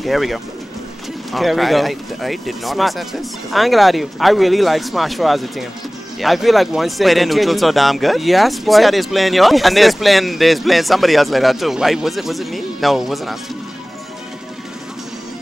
Okay, here we go. Oh, Here we go. I, I did not Sma- reset this. I gonna lie you. I really like Smash 4 as a team. Yeah, I feel like once they played in neutral so damn good. Yes, You see how boy. they's playing you, and they're playing they's playing somebody else like that too. Right? Was it was it me? No, it wasn't us.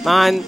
Man,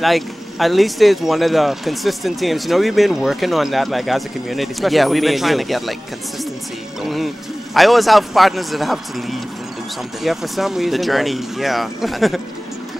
like, at least it's one of the consistent teams. You know, we've been working on that, like, as a community, especially yeah, we've been trying you. to get like consistency going. Mhm. I always have partners that have to leave and do something. Yeah, for some reason. the journey, yeah.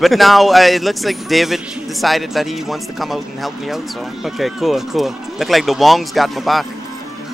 But now uh, it looks like David decided that he wants to come out and help me out. So okay, cool, cool. look like the Wongs got my back.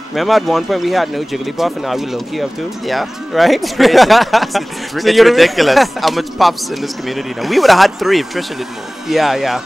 Remember at one point we had no Jigglypuff and now we low-key have two, Yeah, right? it's crazy. it's it's, So it's ridiculous how much pops in this community now. We would have had three if Trishan didn't move. yeah, yeah,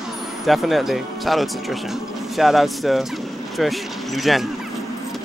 definitely. Shout out to Trishan. Shout outs to Trish. New gen.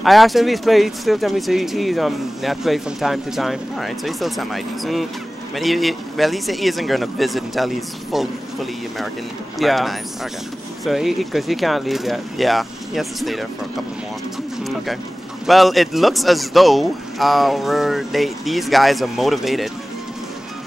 I asked him if he's played, still tell me so he, he's um net play from time to time. All right, so he's still semi-decent. Mm, But he, he, well, he said he isn't going to visit until he's full, fully American, Yeah. Okay. so he, because he, can't leave yet. Yeah, he has to stay there for a couple more. Mm. Okay. Well, it looks as though our they these guys are motivated.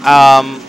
Um,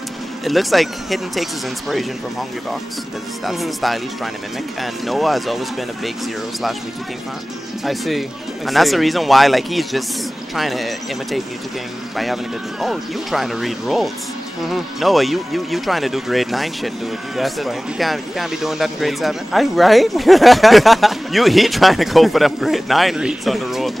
it looks like Hidden takes his inspiration from Hungrybox because that's the Mhm. style he's trying to mimic. And Noah has always been a big Zero slash MewtwoKing fan, I see. I and that's see. the reason why like he's just trying to imitate MewtwoKing by having a good. Oh, you trying to read rolls? Mhm. Noah, you you you trying to do grade nine shit, dude? You, That's still- right. you can't you can't be doing that in grade seven. I right? You he trying to go for them grade nine reads on the road,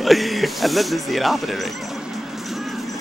and let this see it happening right now.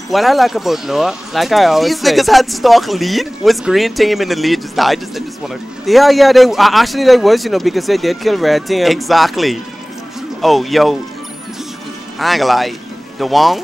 what I like about Noah, like I always These say, niggas had stock lead. Was green team in the lead just now? I just I just want to yeah, yeah, they uh, actually they was, you know, because they did kill red team. exactly. Oh yo, I ain't gonna lie. The Wong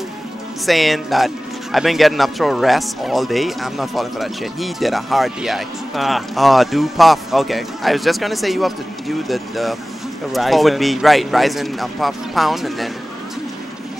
saying that I've been getting up throw rest all day. I'm not falling for that shit. He did a hard DI. ah, Oh, do puff. Okay, I was just gonna say you have to do the the the rising. forward B right, Mhm. rising um, puff pound and then.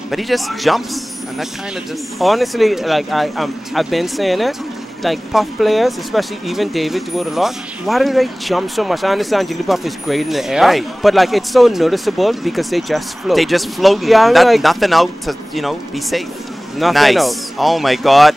But he just jumps and that kind of just. Honestly, like I um I've been saying it, like puff players, especially even David to go to lot. Why do they jump so much? I understand Jigglypuff is great in the air, Right. but like it's so noticeable because they just float. They just floating. Yeah, I mean, not- like- nothing out to you know be safe. nothing nice. Oh my god.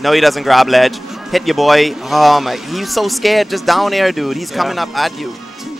No, he doesn't grab ledge. Hit your boy. Oh my. He's so scared. Just down air, dude. He's Yeah. coming up at you.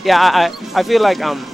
Yeah, I, I I feel like um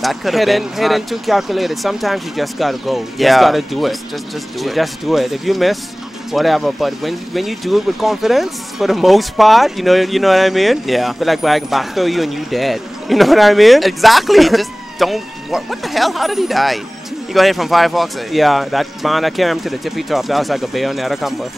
That could have been. hidden too calculated. Sometimes you just gotta go. You Yeah. just gotta do it. Just, just, just do You it. just do it. If you miss, whatever. But when when you do it with confidence, for the most part, you know you know what I mean. yeah. But like when I can back throw you and you dead. You know what I mean? Exactly. just don't. What, what the hell? How did he die? He got hit from Firefox. eh? Yeah, that man, I carried him to the tippy top. That was like a bayonetta combo.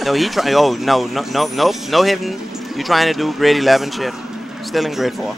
No, he try. Oh no, no, no, nope, no hidden. You trying to do grade 11 shit? Still in grade four.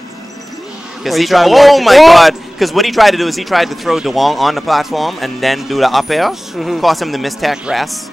Because Oh, he he tried. Oh my Oh! god! Because what he tried to do is he tried to throw Dawong on the platform and then do the up air. Mhm. Cost him the mistech rest.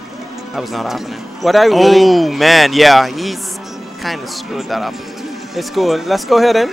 That was not happening. what I really, Oh man, yeah, he's kind of screwed that up. it's cool. Let's go ahead and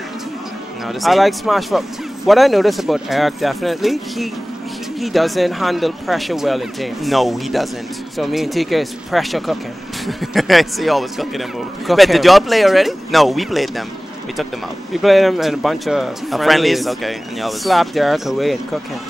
No, this I like Smash Up. What I notice about Eric definitely, he, he he doesn't handle pressure well in teams. No, he doesn't. So me and TK is pressure cooking. I see always cooking him over. Cook But did y'all play already? No, we played them. We took them out. We played them in a bunch of friendlies. friendlies, okay, and y'all was Slap Derek away and cook him.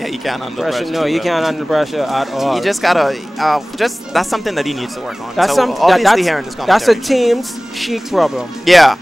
Yeah, you can't handle Pressure, pressure. no, you can't handle pressure at all. You just gotta, uh, just that's something that he needs to work on. that's so some, that, obviously that's, here in this that's a team's Sheik problem. yeah,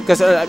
Because uh,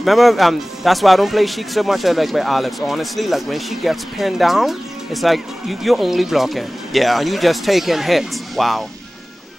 remember, um, that's why I don't play Sheik so much. I like by Alex. Honestly, like when she gets pinned down, it's like you, you're only blocking yeah. and you just taking hits. wow.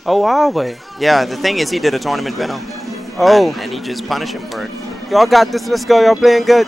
Oh wow, way. Yeah, the thing is, he did a tournament winner. Oh, and, and he just punished him for it. y'all got this. Let's go. Y'all playing good.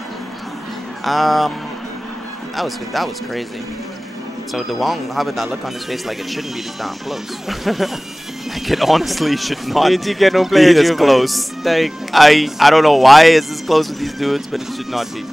Um, that was that was crazy. So Dawong having that look on his face like it shouldn't be this damn close. like it honestly should not Me and TK don't be play this you, close. Like I I don't know why it's this close with these dudes, but it should not be.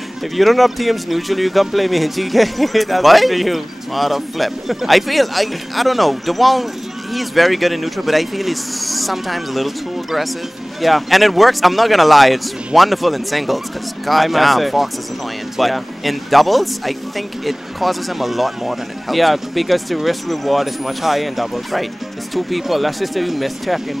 if you don't have teams neutral, you come play me and TK. that's What? up to you. What a flip. I feel I I don't know. Dawong he's very good in neutral, but I feel he's sometimes a little too aggressive. Yeah. And it works. I'm not gonna lie, it's wonderful in singles because goddamn Fox is annoying. But Yeah. in doubles, I think it causes him a lot more than it helps. Yeah, him. because the risk reward is much higher in doubles. Right. It's two people. Let's just say you mischeck in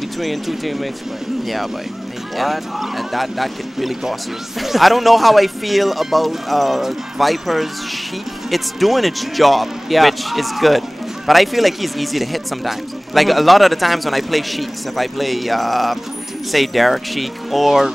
between two teammates. Man. Yeah, but and, and that that could really cost you. I don't know how I feel about uh, Viper's Sheik. It's doing its job, Yeah. which is good. But I feel like he's easy to hit sometimes. Like a lot of the times when I play Sheiks, if I play, uh, say, Derek Sheik or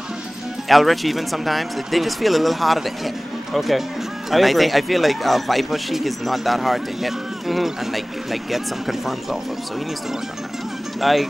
Elrich even sometimes, they Mm. just feel a little harder to hit. Okay. I and I agree. think I feel like uh, Viper Sheik is not that hard to hit Mhm. and like like get some confirms off of. So he needs to work on that. like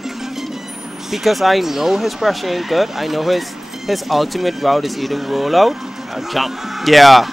because I know his pressure ain't good. I know his his ultimate route is either roll out or jump. Yeah.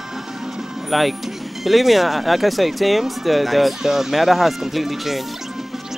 Like believe me, like I say, teams the, Nice. the the meta has completely changed.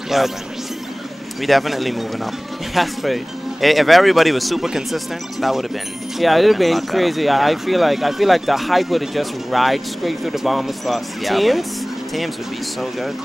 Yeah. But. We definitely moving up. that's right. If everybody was super consistent, that would have been. Yeah, it would have a been crazy. I, I feel like I feel like the hype would have just ride straight through the bombers first. Yeah, teams, Teams would be so good.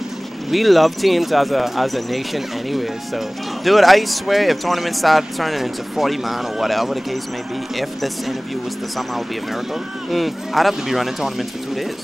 We love teams as a as a nation anyway. So Dude, I swear if tournaments start turning into 40 man or whatever the case may be, if this interview was to somehow be a miracle, mm, I'd have to be running tournaments for two days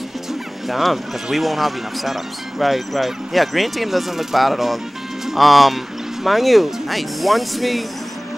damn. because we won't have enough setups. Right, right. Yeah, green team doesn't look bad at all. Um, Mind you, Nice. once we,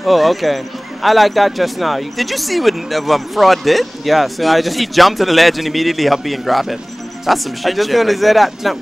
oh okay, I like that just now. You, did you see what uh, um, Fraud did? yeah, so I just he jumped to the ledge and immediately helped me and grab it. That's some shit. I just shit right say there. that now.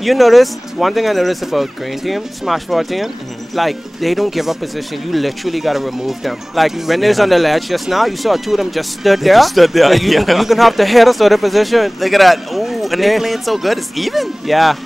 You notice one thing I noticed about Green Team, Smash 14, Mhm. like they don't give up position. You literally gotta remove them. Like when Yeah. on the ledge just now, you saw two of them just stood They there. just stood there, Like, you, yeah. can, you can have to hit us out of position. Look at that. Ooh, and Yeah. they playing so good. It's even. Yeah.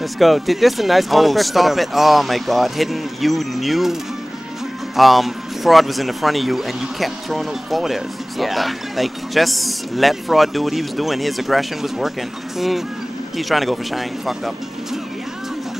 Let's go. Did this a nice counter Oh, stop it. Oh, my God. Hidden, you knew um, Fraud was in the front of you and you kept throwing it forward airs. Stop Yeah. that. Like, just let Fraud do what he was doing. His aggression was working. Mm. He's trying to go for Shine. Fucked up.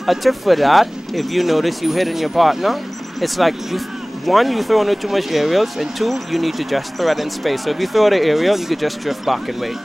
A tip for that, if you notice you hitting your partner, it's like you, one, you throwing out too much aerials, and two, you need to just throw it in space. So if you throw the aerial, you could just drift back and wait.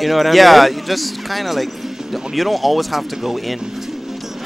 You know what I yeah, mean? Yeah, you just kind of like, you don't always have to go in.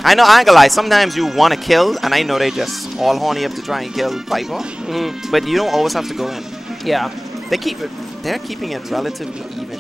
I know, I ain't gonna lie, sometimes you want to kill, and I know they just all horny up to try and kill Viper, Mhm. but you don't always have to go in. Yeah. They keep it, they're keeping it relatively even.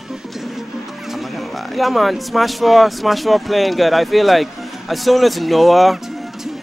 Yeah, man. Smash 4, Smash 4 playing good. I feel like as soon as Noah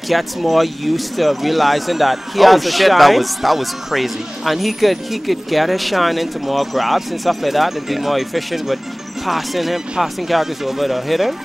gets more used to realizing that he oh has a shit, shine, that was that was crazy. and he could he could get a shine into more grabs and stuff like that, and be more efficient with passing him, passing characters over to hit him.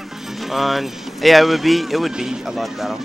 And Yeah, it would be it would be a lot better.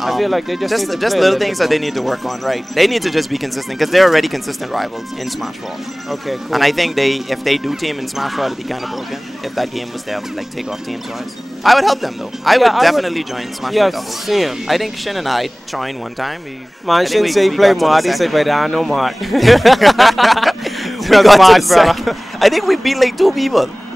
I feel Um, like they just just need to just little things that they need to work on, right? They need to just be consistent because they're already consistent rivals in Smash 4. okay, cool. And I think they, if they do team in Smash 4, it'd be kind of broken. If that game was there, like take off teams wise. I would help them though. I Yeah, would I would- definitely join Smash yeah, 4 doubles. same. I think Shin and I joined one time. We, Man, I think say we play mod. He say one. down no mod. we That's got to mod, second- I think we beat like two people.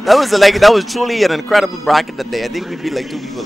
That was like that was truly an incredible bracket that day. I think we beat like two people,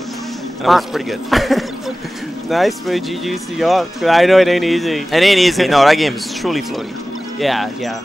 that was pretty good. nice for GG's to y'all. I know it ain't easy. It ain't easy. No, that game is truly floaty. Yeah, yeah.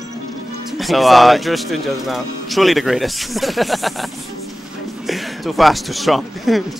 So uh, like Tristan just now. truly the greatest. too fast, too strong.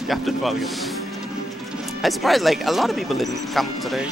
Captain Falcon. I'm surprised. Like a lot of people didn't come today.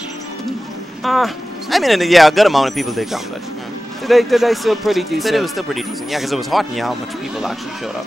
Ah, I mean, yeah, a good amount of people did come, but yeah. today today still pretty decent. it was still pretty decent. Yeah, because it was hot and yeah, how much people actually showed up.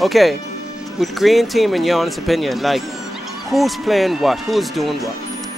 Okay, with green team, in your honest opinion, like who's playing what, who's doing what?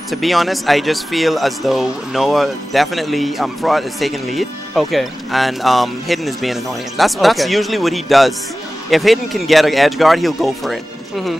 To be honest, I just feel as though Noah definitely um fraud is taking lead Okay, and um Hidden is being annoying. That's that's Okay. usually what he does. If Hidden can get an edge guard, he'll go for it. hmm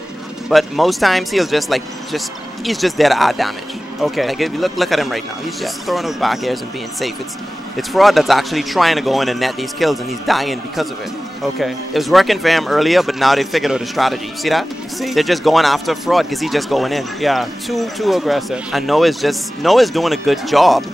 But most times he'll just like just he's just there to add damage. okay, Like if you look look at him right now, he's just Yeah. throwing out back airs and being safe. It's it's fraud that's actually trying to go in and net these kills and he's dying because of it. Okay. It was working for him earlier, but now they figured out a strategy. See that? See, They're just going after fraud because he's just going in. yeah, too too aggressive. And Noah's just Noah's doing a good job.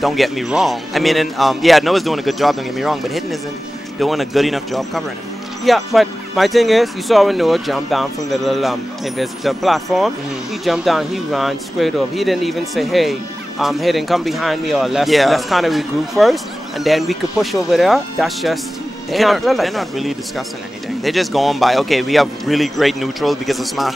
Don't get me wrong. I mean, and, um, yeah, Noah's doing a good job. Don't get me wrong, but Hidden isn't doing a good enough job covering him. Yeah, but my thing is, you saw when Noah jumped down from the little um invisible platform. Mhm. He jumped down, he ran straight over. He didn't even say, "Hey, um, hidden, come behind me," or let's Yeah. let's kind of regroup first, and then we could push over there. That's just They're, can't like they're that. not really discussing anything. They're just going by, okay, we have really great neutral because of Smash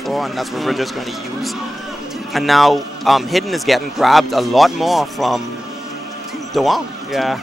4, and that's what we're Mhm. just going to use. And now um, Hidden is getting grabbed a lot more from Dawong. Yeah.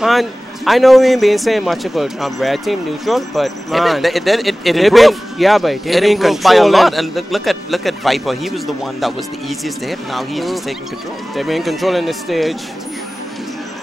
Man, I know we ain't been saying much about um, red team neutral, but man, it, it, it, it, it improved. been yeah, but It been improved by a lot. And look, look at look at Viper. He was the one that was the easiest to hit. Now he's just Mhm. taking control. They've been controlling the stage.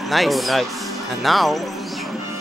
Nice. Oh, nice. And now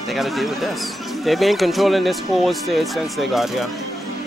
they got to deal with this. They've been controlling this whole stage since they got here.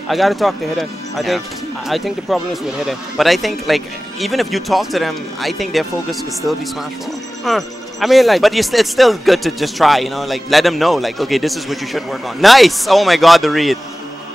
I gotta talk to Hidden. I Yeah. think I think the problem is with Hidden. But I think like even if you talk to them, I think their focus could still be Smash 4. Uh, I mean, like, But you st- it's still good to just try, you know, like let them know, like okay, this is what you should work on. Nice! Oh my God, the read.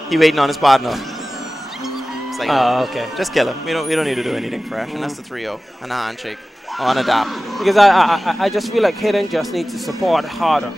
He waiting on his partner. It's like oh, okay. just kill him. We don't we don't need to do anything fresh, and that's the 3-0 and a handshake on a dap. Because I, I, I- I just feel like Hidden just needs to support harder.